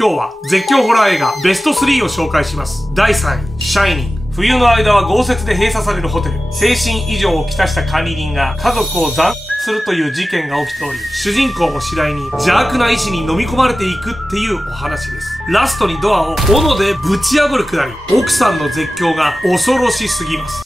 今日は絶叫ホラー映画ベスト3を紹介します。第3位、シャイニング。冬の間は豪雪で閉鎖されるホテル。精神異常をきたした管理人が家族を残するという事件が起きており、主人公も次第に邪悪な意志に飲み込まれていくっていうお話です。ラストにドアを斧でぶち破るくだり、奥さんの絶叫が恐ろしすぎます。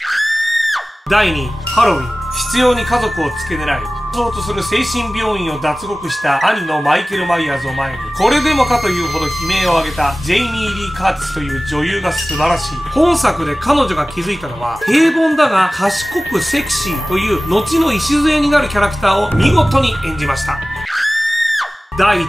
第2位、ハロウィン。必要に家族を付け狙い、そうとする精神病院を脱獄した兄のマイケル・マイヤーズを前に、これでもかというほど悲鳴を上げたジェイミー・リー・カーティスという女優が素晴らしい。本作で彼女が気づいたのは、平凡だが賢くセクシーという後の礎になるキャラクターを見事に演じました。第1位、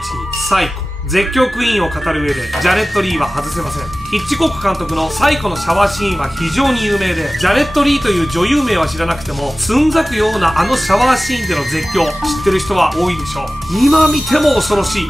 サイコ。絶叫クイーンを語る上で、ジャレット・リーは外せません。ヒッチコック監督の最古のシャワーシーンは非常に有名で、ジャレット・リーという女優名は知らなくても、つんざくようなあのシャワーシーンでの絶叫、知ってる人は多いでしょう。今見ても恐ろしい。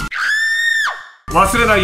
忘れないよ